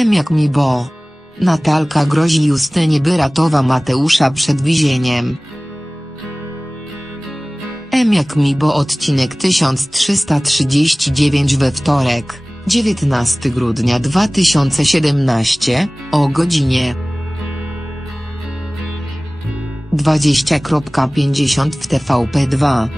M jak mi bo. Natalka grozi Justynie by ratowa Mateusza przed więzieniem. M jak mi bo odcinek 1339 we wtorek, 19 grudnia 2017, o godzinie 20.50 w TVP2.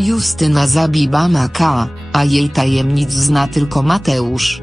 Justyna zabiba Maka, a jej tajemnic zna tylko Mateusz.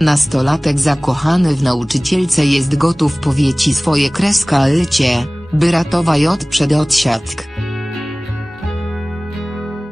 Nastolatek zakochany w nauczycielce jest gotów powiedzieć swoje kreska lycie, by ratować od przed odsiadk.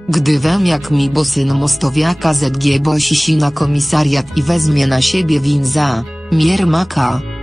Gdy wem jak mi bo syn mostowiaka ZG bosisi na komisariat i wezmie na siebie win za, Miermaka.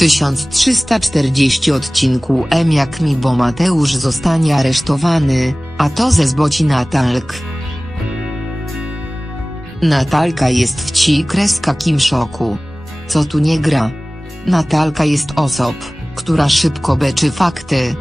W 1340 odcinku M jak mi bo Mateusz zostanie aresztowany, a to ze zboci Natalk. Natalka jest w ci kreska kim szoku. Co tu nie gra? Natalka jest osob, która szybko beczy fakty.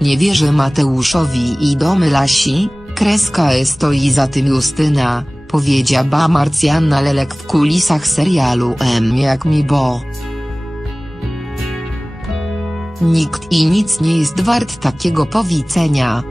Nie wierzę Mateuszowi i domylasi, kreska E stoi za tym Justyna, powiedziała Marcjana Lelek w kulisach serialu M jak mi bo. Nikt i nic nie jest wart takiego powiedzenia.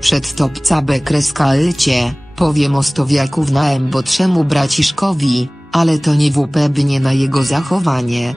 Przed topca kreska lycie, powie mostowiaków na M bo czemu braciszkowi, ale to nie WP nie na jego zachowanie.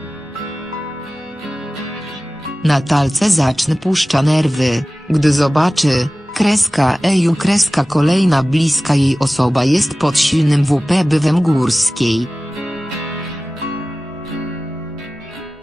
Natalce zacznę puszcza nerwy, gdy zobaczy, kreska Eju kreska kolejna bliska jej osoba jest pod silnym WP bywem górskiej.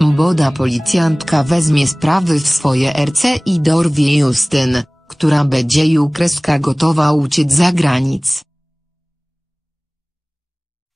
Boda policjantka weźmie sprawy w swoje RC i dorwie Justyn, która będzie kreska gotowa uciec za granic.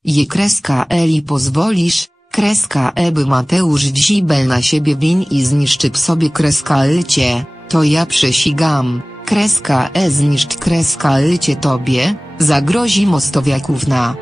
Je kreska Eli pozwolisz, kreska Eby Mateusz dzibel na siebie win i zniszczy sobie kreska lycie, to ja przysigam, kreska E zniszcz kreska tobie, zagrozi mostowiaków na.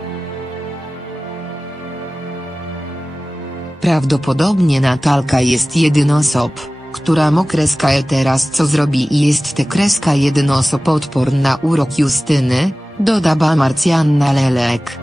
Prawdopodobnie Natalka jest jedynosób, która mo kreska E teraz co zrobi i jest te kreska jedynosób odporna na urok Justyny, dodaba Marcjanna Lelek.